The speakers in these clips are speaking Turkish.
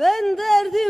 Ben derdimi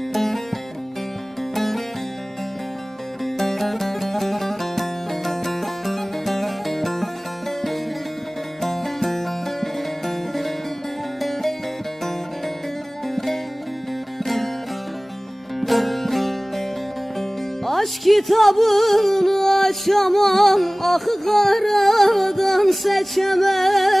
Aşk kitabını açamam Akı karadan seçemem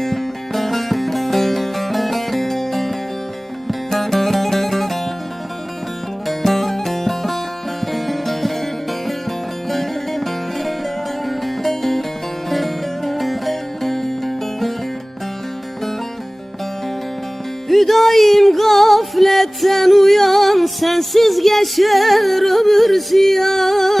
Hüdayım gafletten uyan Sensiz geçer ömür ziyan.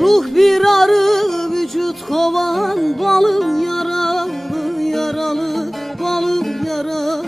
Ruh bir arı vücut kovan Balım yaralı yaralı Balım yaralı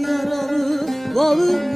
yaralı Balım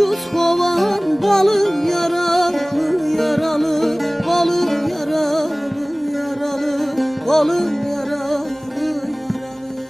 vücut kovan Balım yaralı yaralı Balım yaralı yaralı Balım yaralı yaralı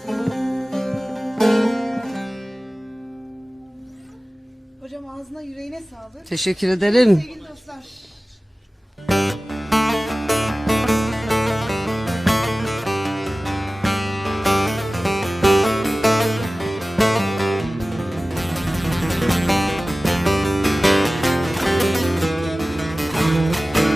Hocam ağzına yüreğine sağlık. Teşekkür ederim. Sevgili dostlar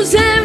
Deus é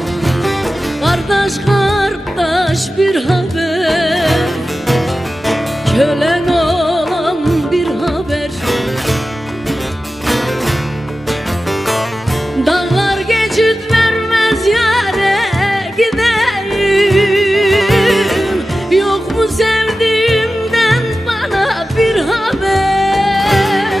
sevdiğimden bana bir haber.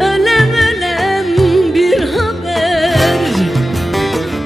Ölem ölem bir haber.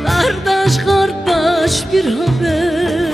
Kardeş kardeş bir haber.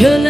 Köle